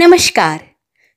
નમસ્કાર.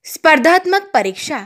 સ્પર્ધાત્મક પરીક્ષા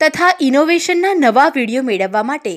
તથા ઇનોવેશનના નવા વીડિયો મેળવવા માટે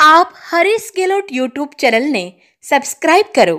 આપ હરીશ ગેલોટ યુટ્યુબ ચેનલને સબસ્ક્રાઇબ કરો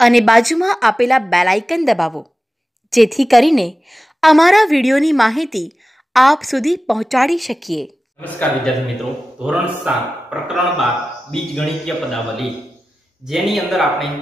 અને બાજુમાં આપેલા બેલ આઇકન દબાવો, જેથી કરીને અમારા વિડીયોની માહિતી આપ સુધી પહોંચાડી શકીએ. નમસ્કાર વિદ્યાર્થી મિત્રો. ધોરણ સાત, પ્રકરણ બાર, બીજગણિતીય પદાવલી, જેની અંદર આપણે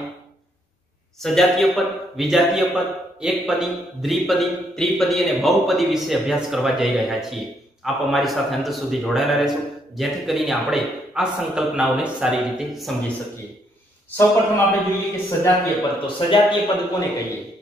સજાતીય પદ, વિજાતીય પદ એકપદી, દ્વિપદી, ત્રિપદી અને બહુપદી વિશે અભ્યાસ કરવા જઈ રહ્યા છીએ. આપ અમારી સાથે અંત સુધી જોડાયેલા રહેશો. જેથી કરીને આપણે આ સંકલ્પનાઓને સારી રીતે સમજી શકીએ. સૌપ્રથમ આપણે જોઈએ કે સજાતીય પદ. તો સજાતીય પદ કોને કહીએ?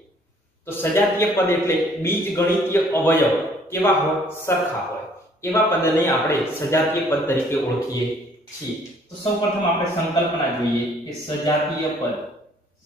તો સજાતીય પદ એટલે બીજ ગણિતીય અવયવ કેવા હોય? સરખા હોય. એવા પદને આપણે સજાતીય પદ તરીકે ઓળખીએ છીએ. તો સૌપ્રથમ આપણે સંકલ્પના જોઈએ કે સજાતીય પદ.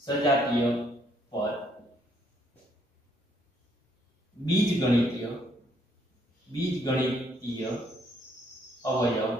સજાતીય પદ. બીજગણિતીય બીજગણિતીય અવયવ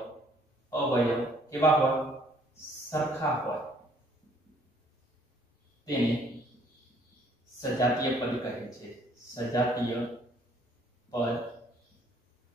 અવયવ કેવા હોય? સરખા હોય. તેને સજાતીય પદ કહે છે. સજાતીય પદ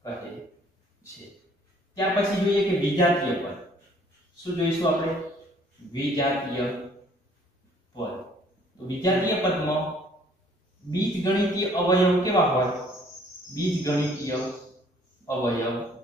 કહે છે. ત્યાર પછી જોઈએ કે વિજાતીય પદ. શું જોઈશું આપણે? વિજાતીય પદ. તો વિજાતીય પદમાં બીજગણિતીય અવયવ કેવા હોય? બીજગણિતીય અવયવ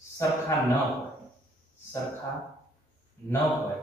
સરખા ન હોય. સરખા ન હોય.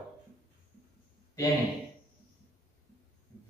તેને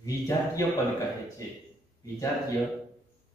વિજાતીય પદ કહે છે. વિજાતીય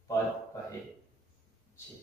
પદ કહે છે.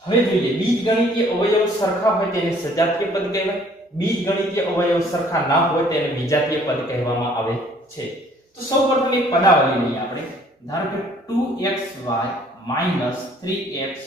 હવે જોઈએ બીજ ગણિતીય અવયવ સરખા હોય તેને સજાતીય પદ કહેવાય. બીજ ગણિતીય અવયવ સરખા ના હોય તેને વિજાતીય પદ કહેવામાં આવે છે. તો સૌપ્રથમ એક પદાવલી લઈએ આપણે. ધારો કે 2xy 3x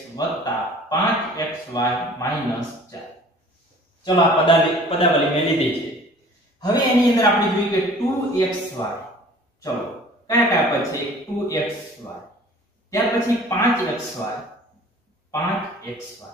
5xy 4 ચલો આ પદાવલી પદાવલી મેં લીધી છે. હવે એની અંદર આપણે જોઈએ કે 2xy ચલો, કયા કયા પદ છે? 2xy ત્યાર પછી 5xy 5xy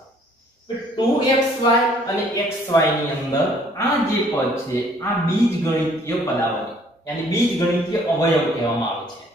તો 2xy અને xy ની અંદર આ જે પદ છે, આ બીજગણિતીય પદાવલી. યાની બીજગણિતીય અવયવ કહેવામાં આવે છે.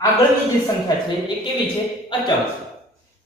આગળની જે સંખ્યા છે એ કેવી છે? અચળ છે.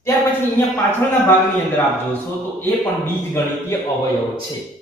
ત્યાર પછી અહીંયા પાછળના ભાગની અંદર આપ જોશો તો એ પણ બીજગણિતીય અવયવ છે.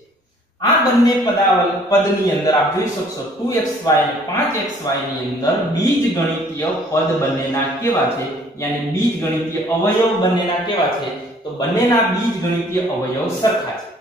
આ બંને પદાવલ પદની અંદર આપ જોઈ શકશો 2xy અને 5xy ની અંદર બીજગણિતીય પદ બંનેના કેવા છે? યાની બીજગણિતીય અવયવ બંનેના કેવા છે? તો બંનેના બીજગણિતીય અવયવ સરખા છે.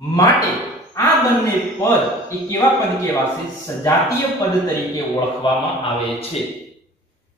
માટે આ બંને પદ એ કેવા પદ કહેવાશે? સજાતીય પદ તરીકે ઓળખવામાં આવે છે.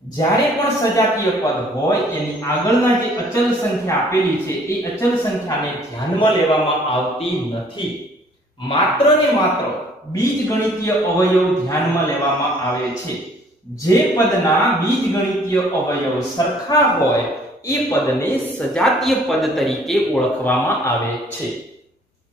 જ્યારે પણ સજાતીય પદ હોય, એની આગળના જે અચલ સંખ્યા આપેલી છે, એ અચલ સંખ્યાને ધ્યાનમાં લેવામાં આવતી નથી. માત્ર ને માત્ર બીજગણિતીય અવયવ ધ્યાનમાં લેવામાં આવે છે. જે પદના બીજગણિતીય અવયવ સરખા હોય, એ પદને સજાતીય પદ તરીકે ઓળખવામાં આવે છે.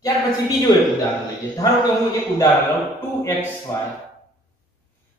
ત્યાર પછી બીજું એક ઉદાહરણ લઈએ. ધારો કે હું એક ઉદાહરણ લઉં 2xy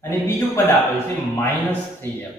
અને બીજું પદ આપેલ છે -3x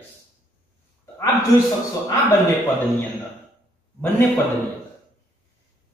તો આપ જોઈ શકશો આ બંને પદની અંદર, બંને પદની અંદર.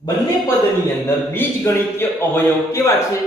બંને પદની અંદર બીજગણિતીય અવયવ કેવા છે?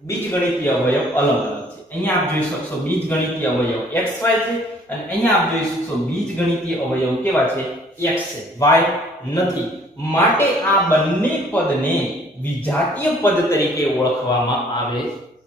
બીજગણિતીય અવયવ અલગ અલગ છે. અહીંયા આપ જોઈ શકશો બીજગણિતીય અવયવ xy છે અને અહીંયા આપ જોઈ શકશો બીજગણિતીય અવયવ કેવા છે? x છે. y નથી. માટે આ બંને પદને વિજાતીય પદ તરીકે ઓળખવામાં આવે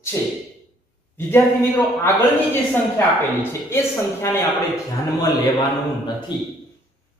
છે. વિદ્યાર્થી મિત્રો, આગળની જે સંખ્યા આપેલી છે, એ સંખ્યાને આપણે ધ્યાનમાં લેવાનું નથી.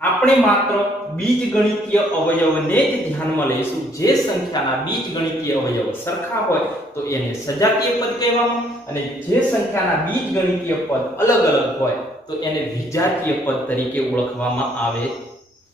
આપણે માત્ર બીજગણિતીય અવયવને જ ધ્યાનમાં લઈશું. જે સંખ્યાના બીજગણિતીય અવયવ સરખા હોય, તો એને સજાતીય પદ કહેવામાં અને જે સંખ્યાના બીજગણિતીય પદ અલગ અલગ હોય, તો એને વિજાતીય પદ તરીકે ઓળખવામાં આવે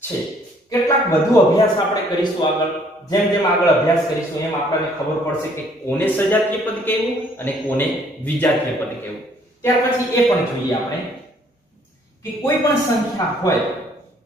છે. કેટલાક વધુ અભ્યાસ આપણે કરીશું આગળ. જેમ જેમ આગળ અભ્યાસ કરીશું, એમ આપણને ખબર પડશે કે કોને સજાતીય પદ કહેવું અને કોને વિજાતીય પદ કહેવું. ત્યાર પછી એ પણ જોઈએ આપણે કે કોઈ પણ સંખ્યા હોય,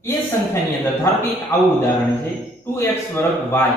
એ સંખ્યાની અંદર ધારો કે આવું ઉદાહરણ છે 2x વર્ગ y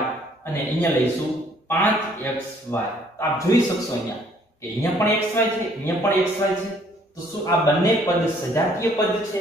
અને અહીંયા લઈશું 5xy આપ જોઈ શકશો અહીંયા કે અહીંયા પણ xy છે, અહીંયા પણ xy છે. તો શું આ બંને પદ સજાતીય પદ છે?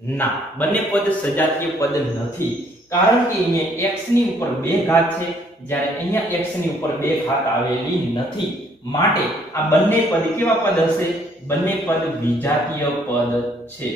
ના, બંને પદ સજાતીય પદ નથી. કારણ કે અહીંયા x ની ઉપર બે ઘાત છે, જ્યારે અહીંયા x ની ઉપર બે ઘાત આવેલી નથી. માટે આ બંને પદ કેવા પદ હશે? બંને પદ વિજાતીય પદ છે.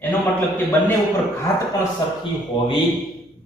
એનો મતલબ કે બંને ઉપર ઘાત પણ સરખી હોવી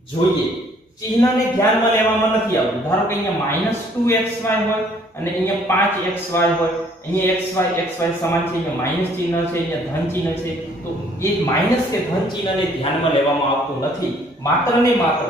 જોઈએ. ચિહ્નને ધ્યાનમાં લેવામાં નથી આવતું. ધારો કે અહીંયા માઇનસ ટુ એક્સ વાય હોય અને અહીંયા પાંચ એક્સ વાય હોય. અહીંયા એક્સ વાય સમાન છે, અહીંયા માઇનસ ચિહ્ન છે, અહીંયા ધન ચિહ્ન છે. તો એ માઇનસ કે ધન ચિહ્નને ધ્યાનમાં લેવામાં આવતું નથી. માત્ર ને માત્ર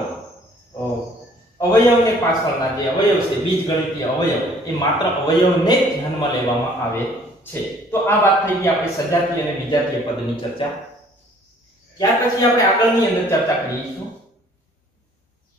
અવયવ અવયવને પાછળના જે અવયવ છે, બીજગણિતીય અવયવ, એ માત્ર અવયવને ને ધ્યાનમાં લેવામાં આવે છે. તો આ વાત થઈ ગઈ આપણે સજાતીય અને વિજાતીય પદની ચર્ચા. ત્યાર પછી આપણે આગળની અંદર ચર્ચા કરીશું.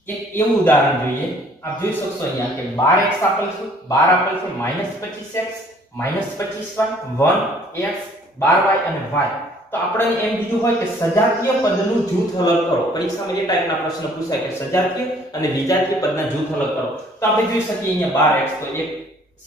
એક એવું ઉદાહરણ જોઈએ. આપ જોઈ શકશો અહીંયા કે 12x આપેલ છે 12 આપેલ છે -25x -25y 1x 12y અને y. તો આપણે એમ કીધું હોય કે સજાતીય પદનું જૂથ અલગ કરો. પરીક્ષામાં એ ટાઈપના પ્રશ્ન પૂછાય કે સજાતીય અને વિજાતીય પદના જૂથ અલગ કરો. તો આપણે જોઈ શકીએ અહીંયા 12x તો એક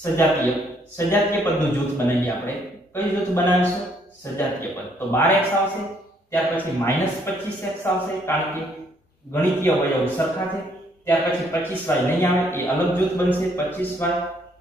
સજાતીય સજાતીય પદનું જૂથ બનાવીએ આપણે. કયું જૂથ બનાવીશું? સજાતીય પદ. તો 12x આવશે, ત્યાર પછી -25x આવશે, કારણ કે ગણિતીય અવયવ સરખા છે. ત્યાર પછી 25y નહીં આવે, એ અલગ જૂથ બનશે. 25y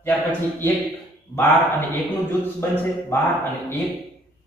ત્યાર પછી 1 12 અને 1 નું જૂથ બનશે. 12 અને 1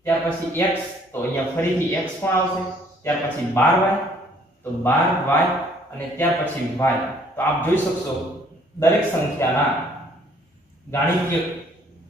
ત્યાર પછી x, તો અહીંયા ફરીથી x પણ આવશે. ત્યાર પછી 12y તો 12y અને ત્યાર પછી y. તો આપ જોઈ શકશો, દરેક સંખ્યાના ગાણિતિક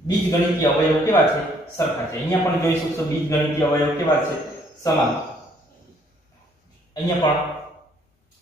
બીજગણિતીય અવયવ કેવા છે? સરખા છે. અહીંયા પણ જોઈ શકશો બીજગણિતીય અવયવ કેવા છે? સમાન. અહીંયા પણ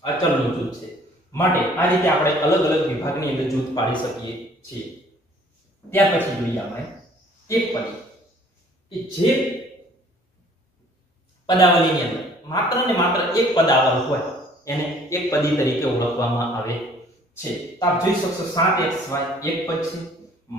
અચળનું જૂથ છે. માટે આ રીતે આપણે અલગ અલગ વિભાગની અંદર જૂથ પાડી શકીએ છીએ. ત્યાર પછી જોઈએ આપણે એક પછી કે જે પદાવલીની અંદર માત્ર ને માત્ર એક પદાવલ હોય, એને એક પદી તરીકે ઓળખવામાં આવે છે. તો આપ જોઈ શકશો સાત એક્સ વાય એક પદ છે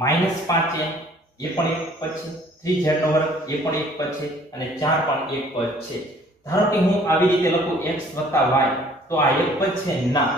માઇનસ પાંચ -5n એ પણ એક પદ છે 3z વર્ગ એ પણ એક પદ છે અને ચાર પણ એક પદ છે. ધારો કે હું આવી રીતે લખું એક્સ વત્તા y તો આ એક પદ છે ના.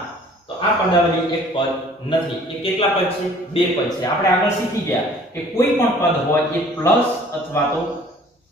તો આ પદાવલી એક પદ નથી. એ કેટલા પદ છે? બે પદ છે. આપણે આગળ શીખી ગયા કે કોઈ પણ પદ હોય એ પ્લસ અથવા તો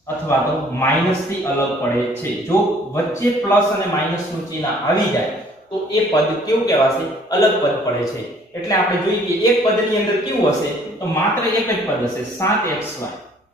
અથવા તો માઇનસથી અલગ પડે છે. જો વચ્ચે પ્લસ અને માઇનસનું ચિહ્ન આવી જાય, તો એ પદ કેવું કહેવાશે? અલગ પદ પડે છે. એટલે આપણે જોઈએ કે એક પદની અંદર કેવું હશે? તો માત્ર એક જ પદ હશે. 7xy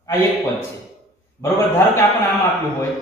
આ એક પદ છે. બરોબર? ધારો કે આપણે આમ આપ્યું હોય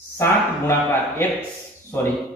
7 ગુણાકાર x સોરી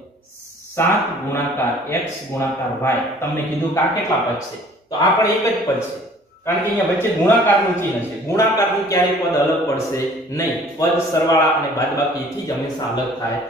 7 ગુણાકાર x ગુણાકાર y. તમને કીધું કે આ કેટલા પદ છે? તો આ પણ એક જ પદ છે. કારણ કે અહીંયા વચ્ચે ગુણાકારનું ચિહ્ન છે. ગુણાકારનું ક્યારેય પદ અલગ પડશે નહીં. પદ સરવાળા અને બાદબાકીથી જ હંમેશા અલગ થાય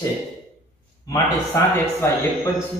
છે. માટે 7xy એક પદ છે.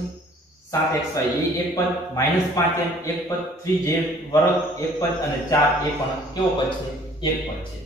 7xy એ એક પદ. -5m એક પદ. 3z વર્ગ એક પદ અને 4 એ પણ કેવો પદ છે? એક પદ છે.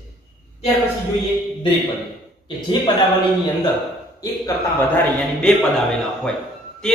ત્યાર પછી જોઈએ દ્વિપદી. કે જે પદાવલીની અંદર એક કરતા વધારે યાની બે પદ આવેલા હોય, તે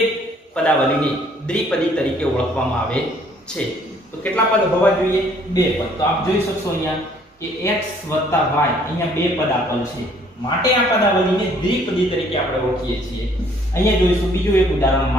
પદાવલીને દ્વિપદી તરીકે ઓળખવામાં આવે છે. તો કેટલા પદ હોવા જોઈએ? બે પદ. તો આપ જોઈ શકશો અહીંયા કે x y અહીંયા બે પદ આપેલ છે. માટે આ પદાવલીને દ્વિપદી તરીકે આપણે ઓળખીએ છીએ. અહીંયા જોઈશું બીજું એક ઉદાહરણ.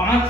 -5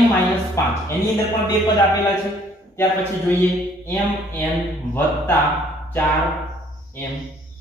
m 5 એની અંદર પણ બે પદ આપેલા છે. ત્યાર પછી જોઈએ m n 4m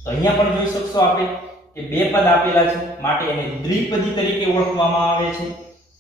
તો અહીંયા પણ જોઈ શકશો આપણે. કે બે પદ આપેલા છે. માટે એને દ્વિપદી તરીકે ઓળખવામાં આવે છે.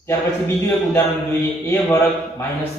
ત્યાર પછી બીજું એક ઉદાહરણ જોઈએ. a વર્ગ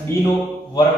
b નો વર્ગ.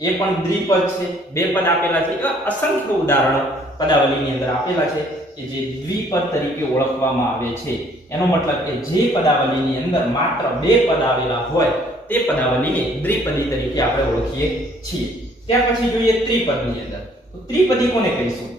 એ પણ દ્વિપદ છે. બે પદ આપેલા છે. એવા અસંખ્ય ઉદાહરણો પદાવલીની અંદર આપેલા છે કે જે દ્વિપદ તરીકે ઓળખવામાં આવે છે. એનો મતલબ કે જે પદાવલીની અંદર માત્ર બે પદ આવેલા હોય, તે પદાવલીને દ્વિપદી તરીકે આપણે ઓળખીએ છીએ. ત્યાર પછી જોઈએ ત્રિપદની અંદર. તો ત્રિપદી કોને કહીશું?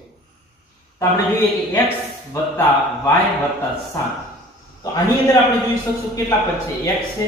તો આપણે જોઈએ કે x y 7 તો આની અંદર આપણે જોઈ શકશું કેટલા પદ છે? x છે,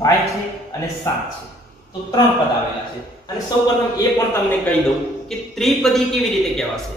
y છે અને 7 છે. તો ત્રણ પદ આવેલા છે. અને સૌપ્રથમ એ પણ તમને કહી દઉં કે ત્રિપદી કેવી રીતે કહેવાશે?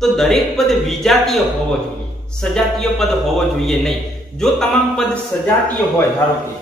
તો દરેક પદ વિજાતીય હોવો જોઈએ. સજાતીય પદ હોવો જોઈએ નહીં. જો તમામ પદ સજાતીય હોય, ધારો કે,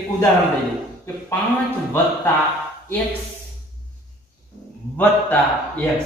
એક ઉદાહરણ લઈ લો કે 5 x x.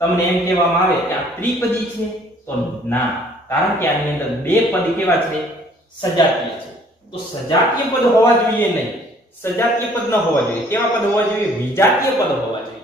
તમને એમ કહેવામાં આવે કે આ ત્રિપદી છે? તો ના. કારણ કે આની અંદર બે પદ કેવા છે? સજાતીય છે. તો સજાતીય પદ હોવા જોઈએ નહીં. સજાતીય પદ ન હોવા જોઈએ. કેવા પદ હોવા જોઈએ? વિજાતીય પદ હોવા જોઈએ.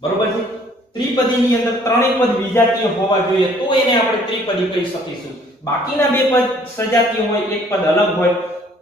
બરોબર છે? ત્રિપદીની અંદર ત્રણેય પદ વિજાતીય હોવા જોઈએ. તો એને આપણે ત્રિપદી કહી શકીશું. બાકીના બે પદ સજાતીય હોય, એક પદ અલગ હોય.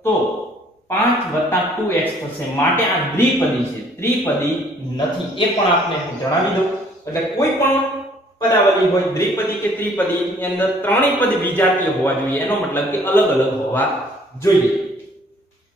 તો 5 2x થશે. માટે આ દ્વિપદી છે. ત્રિપદી નથી. એ પણ આપને જણાવી દઉં. એટલે કોઈ પણ પદાવલી હોય, દ્વિપદી કે ત્રિપદી, એની અંદર ત્રણેય પદ વિજાતીય હોવા જોઈએ. એનો મતલબ કે અલગ અલગ હોવા જોઈએ.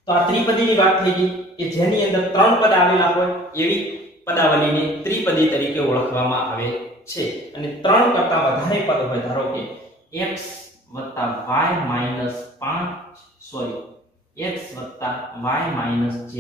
તો આ ત્રિપદીની વાત થઈ ગઈ કે જેની અંદર ત્રણ પદ આવેલા હોય, એવી પદાવલીને ત્રિપદી તરીકે ઓળખવામાં આવે છે. અને ત્રણ કરતા વધારે પદ હોય, ધારો કે x y 5 sorry, x y z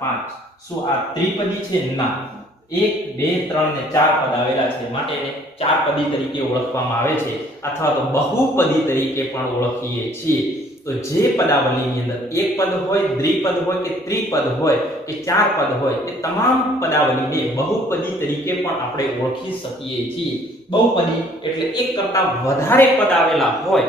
5 શું આ ત્રિપદી છે? ના. એક, બે, ત્રણ ને ચાર પદ આવેલા છે. માટે ચાર પદી તરીકે ઓળખવામાં આવે છે. અથવા તો બહુપદી તરીકે પણ ઓળખીએ છીએ. તો જે પદાવલીની અંદર એક પદ હોય, દ્વિપદ હોય કે ત્રિપદ હોય, કે ચાર પદ હોય, એ તમામ પદાવલીને બહુપદી તરીકે પણ આપણે ઓળખી શકીએ છીએ. બહુપદી એટલે એક કરતા વધારે પદ આવેલા હોય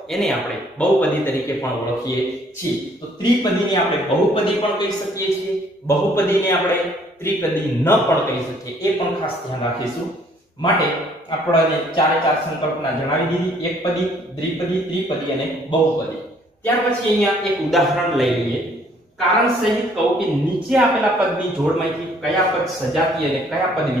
એને આપણે બહુપદી તરીકે પણ ઓળખીએ છીએ. તો ત્રિપદીને આપણે બહુપદી પણ કહી શકીએ છીએ. બહુપદીને આપણે ત્રિપદી ન પણ કહી શકીએ. એ પણ ખાસ ધ્યાન રાખીશું. માટે આપણે ચારે ચાર સંકલ્પના જણાવી દીધી. એકપદી, દ્વિપદી, ત્રિપદી અને બહુપદી. ત્યાર પછી અહીંયા એક ઉદાહરણ લઈ લઈએ. કારણ સહિત કહું કે નીચે આપેલા પદની જોડમાંથી કયા પદ સજાતીય અને કયા પદ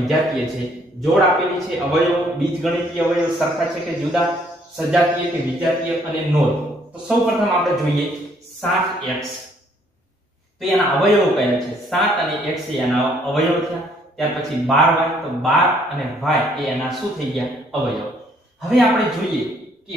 વિજાતીય છે? જોડ આપેલી છે અવયવ, બીજગણિતીય અવયવ સરખા છે કે જુદા? સજાતીય કે વિજાતીય અને નોલ તો સૌપ્રથમ આપણે જોઈએ 7x તો એના અવયવો કયા છે? 7 અને x એ એના અવયવ થયા. ત્યાર પછી 12y તો 12 અને y એ એના શું થઈ ગયા? અવયવ. હવે આપણે જોઈએ કે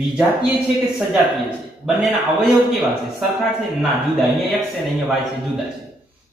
વિજાતીય છે કે સજાતીય છે? બંનેના અવયવ કેવા છે? સરખા છે? ના, જુદા. અહીંયા x છે અને અહીંયા y છે, જુદા છે.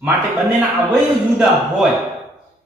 માટે બંનેના અવયવ જુદા હોય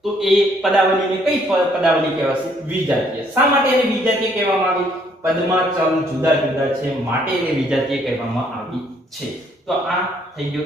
તો એ પદાવલીને કઈ પદાવલી કહેવાશે? વિજાતીય. શા માટે એને વિજાતીય કહેવામાં આવી? પદમાં ચલ જુદા જુદા છે માટે એને વિજાતીય કહેવામાં આવી છે. તો આ થઈ ગયો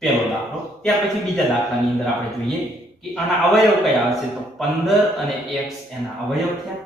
પહેલો દાખલો. ત્યાર પછી બીજા દાખલાની અંદર આપણે જોઈએ કે આના અવયવ કયા હશે? તો 15 અને x એના અવયવ થયા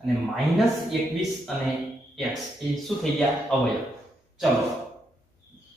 અને માઇનસ 21 અને x. એ શું થઈ ગયા? અવયવ. ચલો.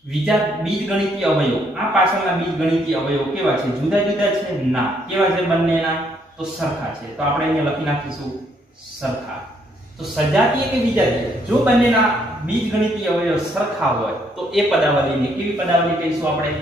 બીજા બીજગણિતીય અવયવ. આ પાછળના બીજગણિતીય અવયવ કેવા છે? જુદા જુદા છે? ના. કેવા છે બંનેના? તો સરખા છે. તો આપણે અહીંયા લખી નાખીશું સરખા. તો સજાતીય કે વિજાતીય? જો બંનેના બીજગણિતીય અવયવ સરખા હોય, તો એ પદાવલીને કેવી પદાવલી કહીશું આપણે?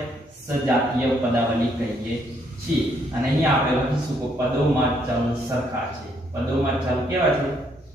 સજાતીય પદાવલી કહીએ છીએ. અને અહીંયા આપણે લખીશું કે પદોમાં ચલ સરખા છે. પદોમાં ચલ કેવા છે?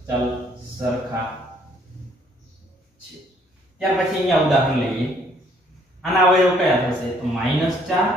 ચલ સરખા છે. ત્યાર પછી અહીંયા ઉદાહરણ લઈએ. આના અવયવ કયા થશે? તો માઇનસ ચાર,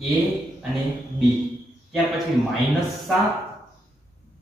એ અને બી. ત્યાર પછી માઇનસ સાત,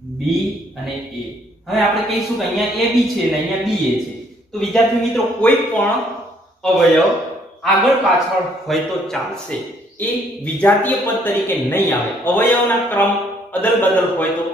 બી અને એ. હવે આપણે કહીશું કે અહીંયા બી છે અને અહીંયા એ છે. તો વિદ્યાર્થી મિત્રો, કોઈ પણ અવયવ આગળ પાછળ હોય તો ચાલશે. એ વિજાતીય પદ તરીકે નહીં આવે. અવયવના ક્રમ અદલ બદલ હોય તો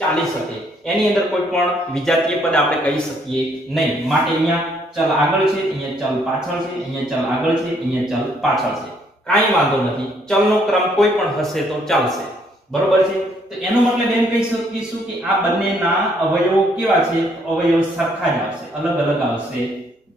ચાલી શકે. એની અંદર કોઈ પણ વિજાતીય પદ આપણે કહી શકીએ નહીં. માટે અહીંયા ચલ આગળ છે, અહીંયા ચલ પાછળ છે, અહીંયા ચલ આગળ છે, અહીંયા ચલ પાછળ છે. કાંઈ વાંધો નથી. ચલનો ક્રમ કોઈ પણ હશે તો ચાલશે. બરોબર છે? તો એનો મતલબ એમ કહી શકીશું કે આ બંનેના અવયવો કેવા છે? અવયવ સરખા જ આવશે, અલગ અલગ આવશે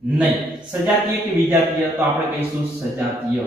નહીં. સજાતીય કે વિજાતીય? તો આપણે કહીશું સજાતીય.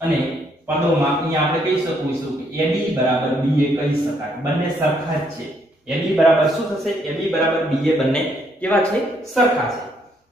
અને પદોમાં અહીંયા આપણે કહી શકીશું કે AB બરાબર BA કહી શકાય. બંને સરખા જ છે. AB બરાબર શું થશે? AB બરાબર BA બંને કેવા છે? સરખા છે.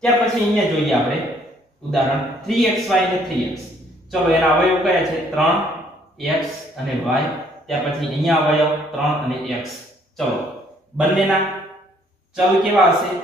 ત્યાર પછી અહીંયા જોઈએ આપણે ઉદાહરણ 3xy અને 3x ચલો એના અવયવ કયા છે? 3x અને y ત્યાર પછી અહીંયા અવયવ 3 અને x ચલો, બંનેના ચલ કેવા હશે?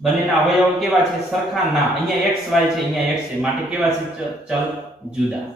બંનેના અવયવ કેવા છે? સરખા? ના. અહીંયા x, y છે, અહીંયા x છે. માટે કેવા છે? ચલ જુદા.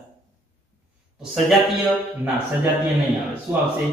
તો સજાતીય? ના, સજાતીય નહીં આવે. શું આવશે?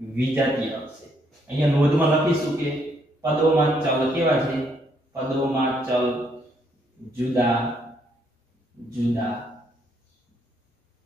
વિજાતીય આવશે. અહીંયા નોંધમાં લખીશું કે પદોમાં ચલ કેવા છે? પદોમાં ચલ જુદા જુદા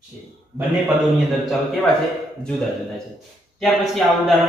છે. બંને પદોની અંદર ચલ કેવા છે? જુદા જુદા છે. ત્યાર પછી આ ઉદાહરણ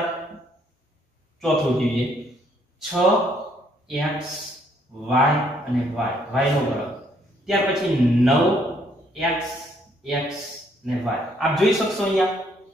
ચોથું જોઈએ. છ, એક્સ, વાય અને વાય. વાયનો વર્ગ. ત્યાર પછી નવ, એક્સ એક્સ ને વાય. આપ જોઈ શકશો અહીંયા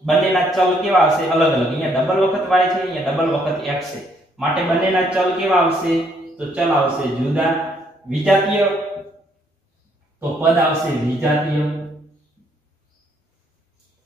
બંનેના ચલ કેવા હશે? અલગ અલગ. અહીંયા ડબલ વખત વાય છે, અહીંયા ડબલ વખત એક્સ છે. માટે બંનેના ચલ કેવા આવશે? તો ચલ આવશે જુદા. વિજાતીય. તો પદ આવશે વિજાતીય.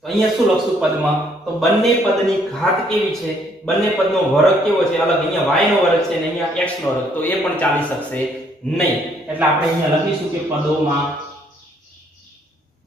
તો અહીંયા શું લખશું પદમાં? તો બંને પદની ઘાત કેવી છે? બંને પદનો વર્ગ કેવો છે? અલગ. અહીંયા y નો વર્ગ છે અને અહીંયા x નો વર્ગ. તો એ પણ ચાલી શકશે નહીં. એટલે આપણે અહીંયા લખીશું કે પદોમાં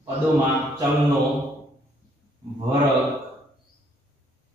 પદોમાં ચલનો વર્ગ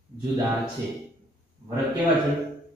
જુદા છે. વર્ગ કેવા છે?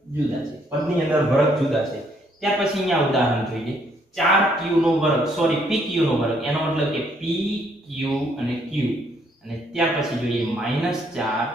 જુદા છે. પદની અંદર વર્ગ જુદા છે. ત્યાર પછી અહીંયા ઉદાહરણ જોઈએ. 4q નો વર્ગ સોરી pq નો વર્ગ. એનો મતલબ કે પી ક્યુ અને q. અને ત્યાર પછી જોઈએ માઇનસ ચાર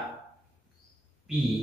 પી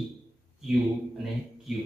ક્યુ અને ક્યુ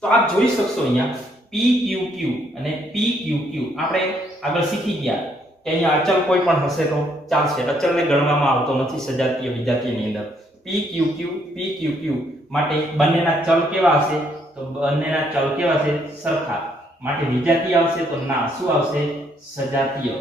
તો આપ જોઈ શકશો અહીંયા પી ક્યુ ક્યુ અને પી ક્યુ ક્યુ આપણે આગળ શીખી ગયા કે અહીંયા અચલ કોઈ પણ હશે તો ચાલશે. અચલને ગણવામાં આવતો નથી સજાતીય વિજાતીયની અંદર. Pqq pqq માટે બંનેના ચલ કેવા હશે? તો બંનેના ચલ કેવા છે સરખા. માટે વિજાતીય આવશે તો ના. શું આવશે? સજાતીય.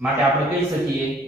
માટે આપણે કહી શકીએ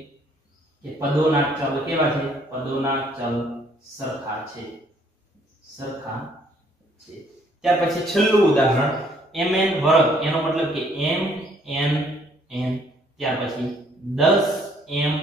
કે પદોના ચલ કેવા છે? પદોના ચલ સરખા છે. સરખા છે. ત્યાર પછી છેલ્લું ઉદાહરણ mn વર્ગ. એનો મતલબ કે m n n. ત્યાર પછી 10 m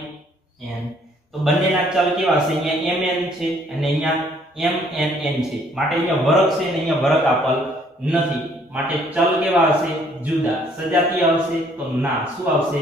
n. તો બંનેના ચલ કેવા છે અહીંયા mn છે અને અહીંયા mnn છે. માટે અહીંયા વર્ગ છે અને અહીંયા વર્ગ આપેલ નથી. માટે ચલ કેવા હશે? જુદા. સજાતીય આવશે તો ના. શું આવશે?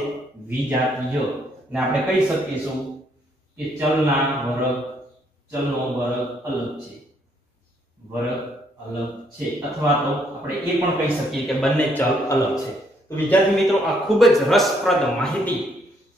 વિજાતીય. ને આપણે કહી શકીશું કે ચલના વર્ગ, ચલનો વર્ગ અલગ છે. વર્ગ અલગ છે. અથવા તો આપણે એ પણ કહી શકીએ કે બંને ચલ અલગ છે. તો વિદ્યાર્થી મિત્રો, આ ખૂબ જ રસપ્રદ માહિતી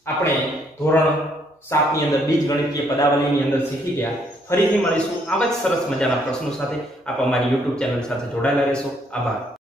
આપણે ધોરણ સાતની અંદર બીજગણિતીય પદાવલીની અંદર શીખી ગયા. ફરીથી મળીશું. આવા જ સરસ મજાના પ્રશ્નો સાથે આપ અમારી યુટ્યુબ ચેનલ સાથે જોડાયેલા રહેશો. આભાર.